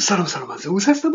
سلام سلام از اوز هستم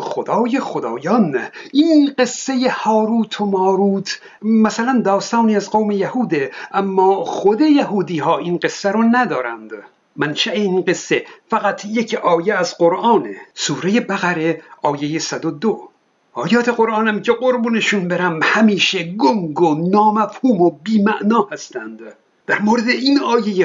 خدای خدایان. این قصه هاروت و ماروت مثلا داستانی از قوم یهوده اما خود یهودی ها این قصه رو ندارند. منشأ این قصه فقط یک آیه از قرآنه. سوره بقره آیه 102 آیات قرآنم که قربونشون برم همیشه گنگ و نامفهوم و بیمعنا هستند. در مورد این آیه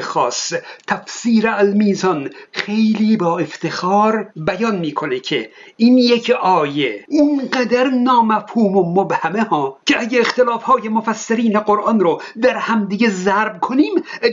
خاص تفسیر المیزان خیلی با افتخار بیان می‌کنه که این یک آیه اونقدر نامفهوم و مبهمه ها که اگه اختلاف های مفسرین قرآن رو در همدیگه ضرب کنیم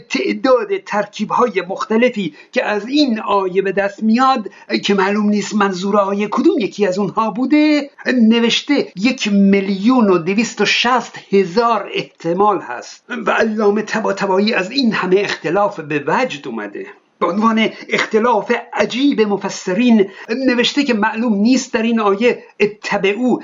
تعداد ترکیب های مختلفی که از این آیه به دست میاد که معلوم نیست منظور آیه کدوم یکی از اونها بوده نوشته یک میلیون و دویست و شست هزار احتمال هست. و علامه تبا از این همه اختلاف به وجد اومده. به عنوان اختلاف عجیب مفسرین نوشته که معلوم نیست در این آیه اتبعو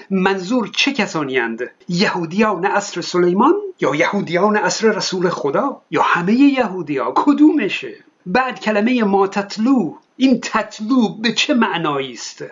منظور چه کسانی اند. یهودیان اصر سلیمان یا یهودیان اصر رسول خدا یا همه یهودیا؟ کدومشه؟ بعد کلمه ما تطلو این تطلو به چه معنایی است؟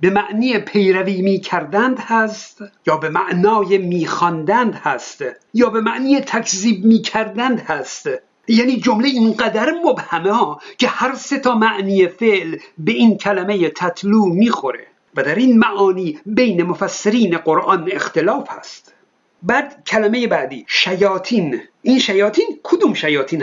به معنی پیروی می کردند هست یا به معنای می خواندند هست یا به معنی تکذیب می کردند هست یعنی جمله اینقدر مبهمه ها که هر سه تا معنی فعل به این کلمه تطلو می‌خوره و در این معانی بین مفسرین قرآن اختلاف هست بعد کلمه بعدی شیاطین این شیاطین کدوم شیاطین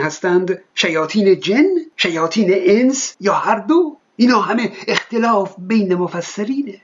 هستند؟ شیاطین جن؟ شیاطین انس؟ یا هر دو؟ اینا همه اختلاف بین مفسرینه.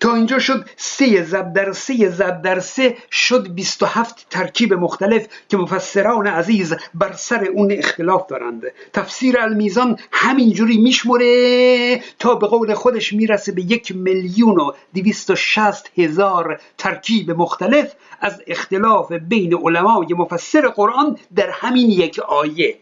تا اینجا شد سه زب در سه زب در سه شد 27 ترکیب مختلف که مفسران عزیز بر سر اون اختلاف دارند. تفسیر المیزان همینجوری میشمره تا به قول خودش می‌رسه به یک میلیون و دویست و شست هزار ترکیب مختلف از اختلاف بین علمای مفسر قرآن در همین یک آیه.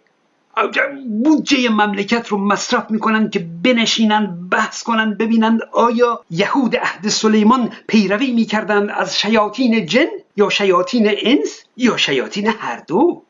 بودجه مملکت رو مصرف می‌کنن که بنشینن بحث کنن ببینند آیا یهود عهد سلیمان پیروی می‌کردند از شیاطین جن یا شیاطین انس یا شیاطین هر دو؟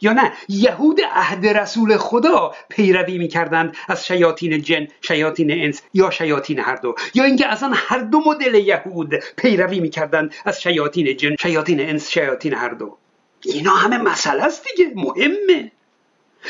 یا نه یهود عهد رسول خدا پیروی می‌کردند از شیاطین جن شیاطین انس یا شیاطین هر دو؟ یا اینکه اصلا هر دو مدل یهود پیروی می‌کردند از شیاطین جن شیاطین انس شیاطین هر دو؟ اینا همه مسئله است دیگه مهمه.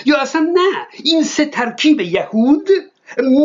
یا اصلا نه. این سه ترکیب یهود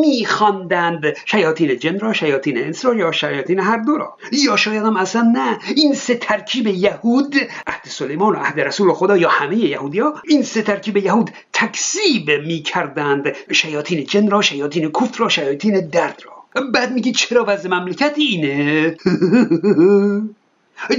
میخواندند شیاطین جن را شیاطین انس را یا شیاطین هر دو را. یا شاید هم اصلا نه. این سه ترکیب یهود عهد سلیمان و عهد رسول خدا یا همه یهودیا این سه ترکیب یهود تکذیب می‌کردند شیاطین جن را شیاطین کفر را شیاطین درد را. بعد میگی چرا وضع مملکت اینه؟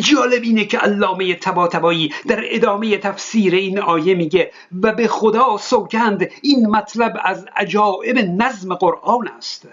جالب اینه که علامه تباتبایی در ادامه تفسیر این آیه میگه و به خدا سوگند این مطلب از عجائب نظم قرآن است.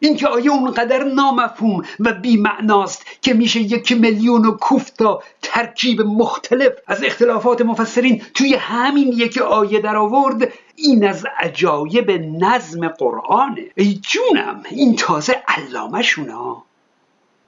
اینکه آیه اونقدر نامفهوم و بیمعناست که میشه یک میلیون و کوفتا ترکیب مختلف از اختلافات مفسرین توی همین یک آیه در آورد این از عجایب نظم قرآنه. ای جونم این تازه علامه شونا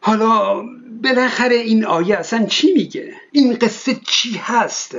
حالا بالاخره این آیه اصلا چی میگه؟ این قصه چی هست؟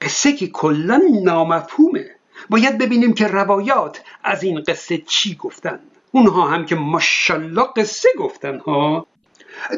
قصه که کلا نامفهومه. باید ببینیم که روایات از این قصه چی گفتن. اونها هم که ماشالله قصه گفتن ها.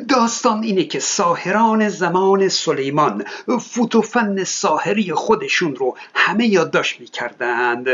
داستان اینه که ساهران زمان سلیمان فوتوفن ساهری خودشون رو همه یادداشت می‌کردند.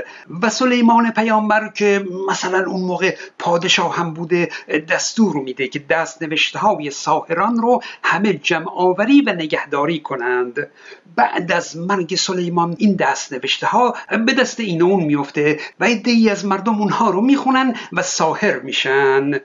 و سلیمان پیامبر که مثلا اون موقع پادشاه هم بوده دستور میده که دست نوشته های ساهران رو همه جمع آوری و نگهداری کنند. بعد از مرگ سلیمان این دست نوشته ها به دست این اون میفته و ای از مردم اونها رو می‌خونن و ساهر میشن.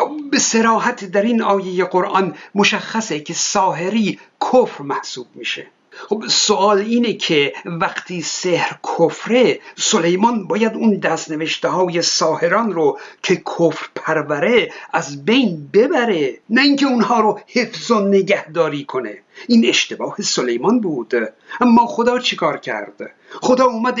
به سراحت در این آیه قرآن مشخصه که ساهری کفر محسوب میشه. خب سوال اینه که وقتی سحر کفره سلیمان باید اون دستنوشته های ساهران رو که کفر پروره از بین ببره نه اینکه اونها رو حفظ و نگهداری کنه. این اشتباه سلیمان بود. اما خدا چیکار کرد؟ خدا اومد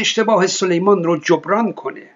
اشتباه سلیمان رو جبران کنه.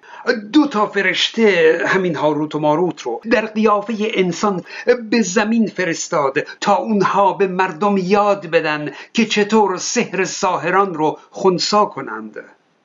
دو تا فرشته همین هاروت و ماروت رو در قیافه انسان به زمین فرستاد تا اونها به مردم یاد بدن که چطور سحر ساهران رو خونسا کنند.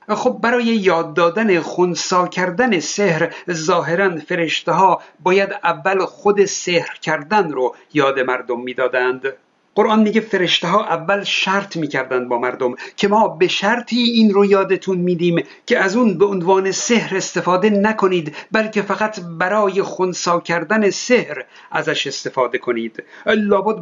خب برای یاد دادن خونسا کردن سحر ظاهرا فرشته ها باید اول خود سحر کردن رو یاد مردم می‌دادند. قرآن میگه فرشته ها اول شرط می‌کردند با مردم که ما به شرطی این رو یادتون میدیم که از اون به عنوان سحر استفاده نکنید بلکه فقط برای خونسا کردن سحر ازش استفاده کنید. لابد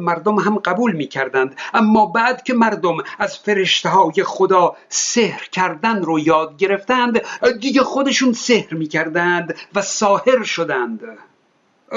مردم هم قبول می‌کردند اما بعد که مردم از فرشته های خدا سحر کردن رو یاد گرفتند دیگه خودشون سحر می‌کردند و ساهر شدند.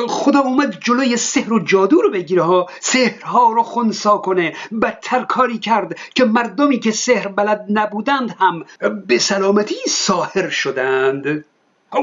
خدا اومد جلوی سحر و جادو رو بگیره ها. سحرها رو خونسا کنه. بدتر کاری کرد که مردمی که سحر بلد نبودند هم به سلامتی ساهر شدند.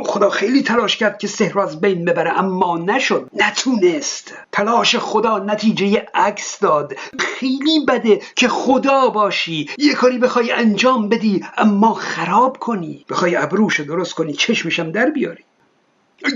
خدا خیلی تلاش کرد که سحر رو از بین ببره اما نشد. نتونست. تلاش خدا نتیجه عکس داد. خیلی بده که خدا باشی. یه کاری بخوای انجام بدی اما خراب کنی. بخوای ابروش درست کنی. چشمشم در بیاری.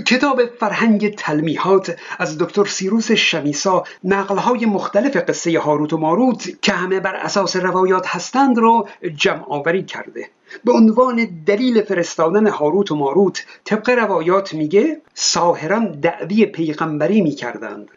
کتاب فرهنگ تلمیحات از دکتر سیروس شمیسا نقلهای مختلف قصه هاروت و ماروت که همه بر اساس روایات هستند رو جمع آوری کرده. به عنوان دلیل فرستادن هاروت و ماروت طبق روایات میگه ساهران دعوی پیغمبری می‌کردند.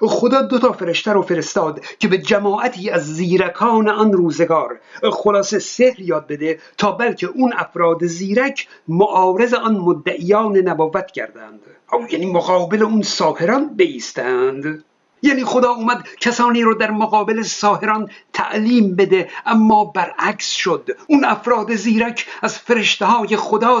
خدا دو تا فرشته رو فرستاد که به جماعتی از زیرکان آن روزگار خلاصه سحر یاد بده تا بلکه اون افراد زیرک معارض آن مدعیان نبوت کردند. او یعنی مقابل اون ساهران بیستند. یعنی خدا اومد کسانی رو در مقابل ساهران تعلیم بده اما برعکس شد. اون افراد زیرک از فرشته های خدا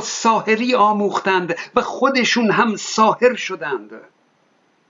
ساهری آموختند و خودشون هم ساهر شدند.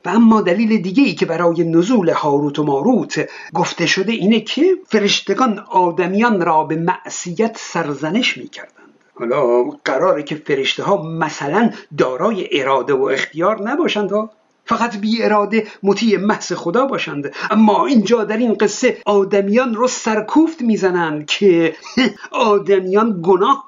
و اما دلیل دیگه ای که برای نزول هاروت و ماروت گفته شده اینه که فرشتگان آدمیان را به معصیت سرزنش می‌کردند. حالا قراره که فرشته ها مثلا دارای اراده و اختیار نباشند ها. فقط بی اراده مطیع محض خدا باشند. اما اینجا در این قصه آدمیان رو سرکوفت می‌زنند که آدمیان گناه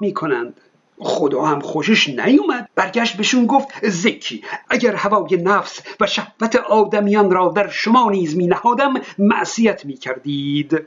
می‌کنند. خدا هم خوشش نیومد. برگشت بهشون گفت زکی اگر هوای نفس و شهوت آدمیان را در شما نیز می نهادم معصیت می کردید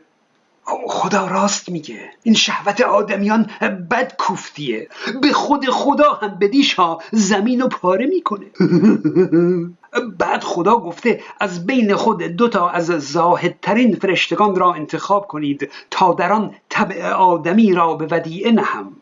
خدا راست میگه. این شهوت آدمیان بد کوفتیه به خود خدا هم بدیش ها زمین و پاره می‌کنه. بعد خدا گفته از بین خود دوتا از زاهدترین فرشتگان را انتخاب کنید تا در آن طبع آدمی را به ودیعه نهم.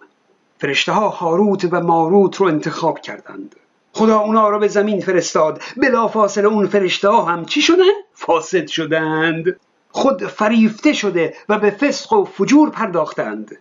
فرشته ها هاروت و ماروت رو انتخاب کردند. خدا اونا رو به زمین فرستاد. بلا فاصله اون فرشته ها هم چی شدن؟ فاسد شدند. خود فریفته شده و به فسق و فجور پرداختند.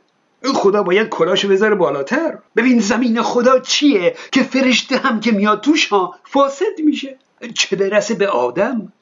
خدا باید کلاشو بذاره بالاتر. ببین زمین خدا چیه که فرشته هم که میاد توش ها فاسد میشه. چه برسه به آدم؟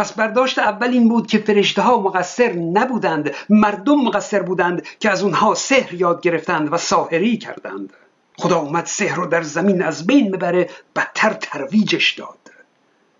پس برداشت اول این بود که فرشته ها مقصر نبودند مردم مقصر بودند که از اونها سحر یاد گرفتند و ساحری کردند. خدا اومد سحر رو در زمین از بین ببره بدتر ترویجش داد.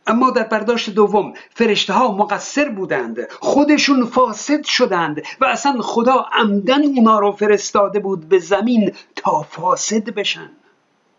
اما در برداشت دوم فرشته ها مقصر بودند خودشون فاسد شدند و اصلا خدا عمدن اونا رو فرستاده بود به زمین تا فاسد بشن.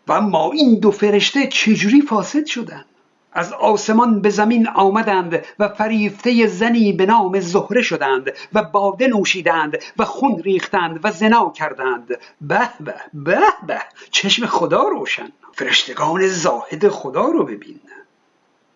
و اما این دو فرشته چجوری فاسد شدند از آسمان به زمین آمدند و فریفته زنی به نام زهره شدند و باده نوشیدند و خون ریختند و زنا کردند. به به به به چشم خدا روشن. فرشتگان زاهد خدا رو ببین.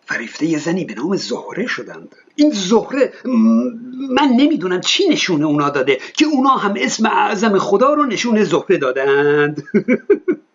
فریفته زنی به نام زهره شدند. این زهره من نمی‌دونم چی نشونه اونا داده که اونا هم اسم اعظم خدا رو نشون زهره دادند.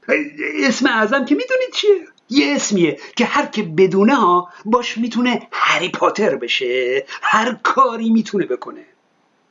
اسم اعظم که می‌دونید چیه؟ یه اسمیه که هر که بدونه ها باش می‌تونه هری پاتر بشه. هر کاری می‌تونه بکنه.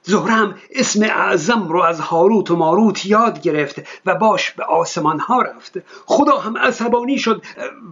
زهره هم اسم اعظم رو از هاروت و ماروت یاد گرفت و باش به آسمان ها رفت. خدا هم عصبانی شد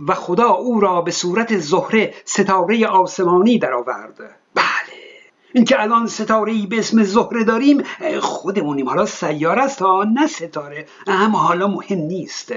و خدا او را به صورت زهره ستاره آسمانی درآورد. بله. اینکه الان ستاره ای به اسم زهره داریم خودمونیم. حالا سیاره است ها نه ستاره. اما حالا مهم نیست.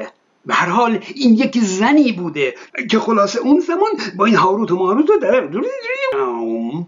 به هر حال این یک زنی بوده که خلاصه اون زمان با این هاروت و ماروت رو در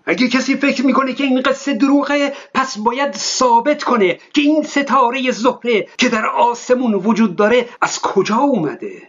اگه کسی فکر می‌کنه که این قصه دروغه پس باید ثابت کنه که این ستاره زهره که در آسمون وجود داره از کجا اومده.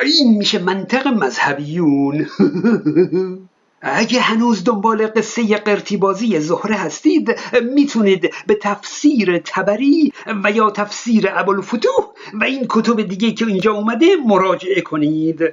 این میشه منطق مذهبیون. اگه هنوز دنبال قصه قرتیبازی زهره هستید می‌تونید به تفسیر تبری و یا تفسیر ابوالفتوح و این کتب دیگه که اینجا اومده مراجعه کنید.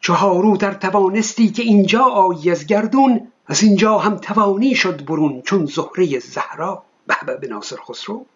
چهارو در توانستی که اینجا آیی از گردون از اینجا هم توانی شد برون چون زهره زهرا. به به ناصر خسرو.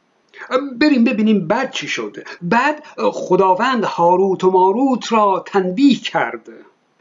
بریم ببینیم بعد چی شد. بعد خداوند هاروت و ماروت را تنبیه کرد.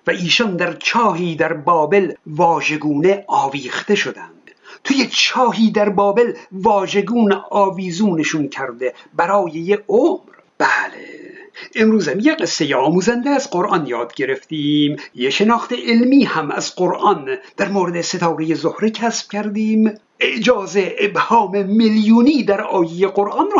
و ایشان در چاهی در بابل واژگونه آویخته شدند. توی چاهی در بابل واژگون آویزونشون کرده برای یه عمر. بله. امروز هم یه قصه آموزنده از قرآن یاد گرفتیم. یه شناخت علمی هم از قرآن در مورد ستاره زهره کسب کردیم. اجازه ابهام میلیونی در آیه قرآن رو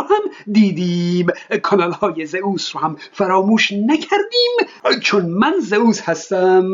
هم دیدیم. کانال های زئوس رو هم فراموش نکردیم. چون من زئوس هستم.